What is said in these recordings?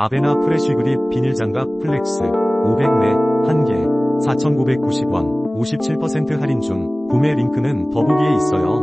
아베나 Fresh Grip 비닐장갑 FLEX 500매 1개 4,990원 57% 할인 중 구매 링크는 더보기에 있어요.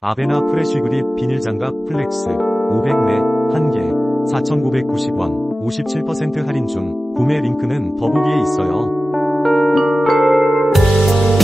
아베나 Fresh Grip 비닐장갑 FLEX 500매 1개 4,990원 57% 할인 중 구매 링크는 더보기에 있어요.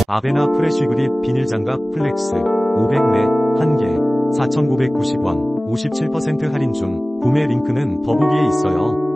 아베나 Fresh Grip 비닐장갑 FLEX 500매 1개 4,990원 57% 할인 중 구매 링크는 더보기에 있어요.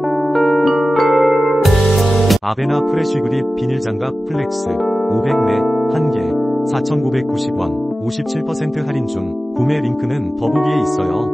아베나 Fresh Grip 비닐 장갑 FLEX 500매 1개 4,990원 57% 할인 중 구매 링크는 더보기에 있어요.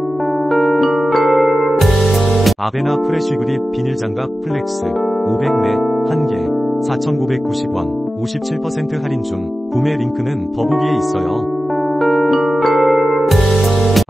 아베나 Fresh Grip 비닐 장갑 FLEX 500매 1개 4,990원 57% 할인 중 구매 링크는 더보기에 있어요.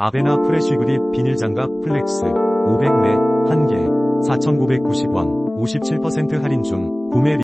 아베나 프레쉬 그립 비닐장갑 플렉스 500매 1개 4,990원 57% 할인 중 구매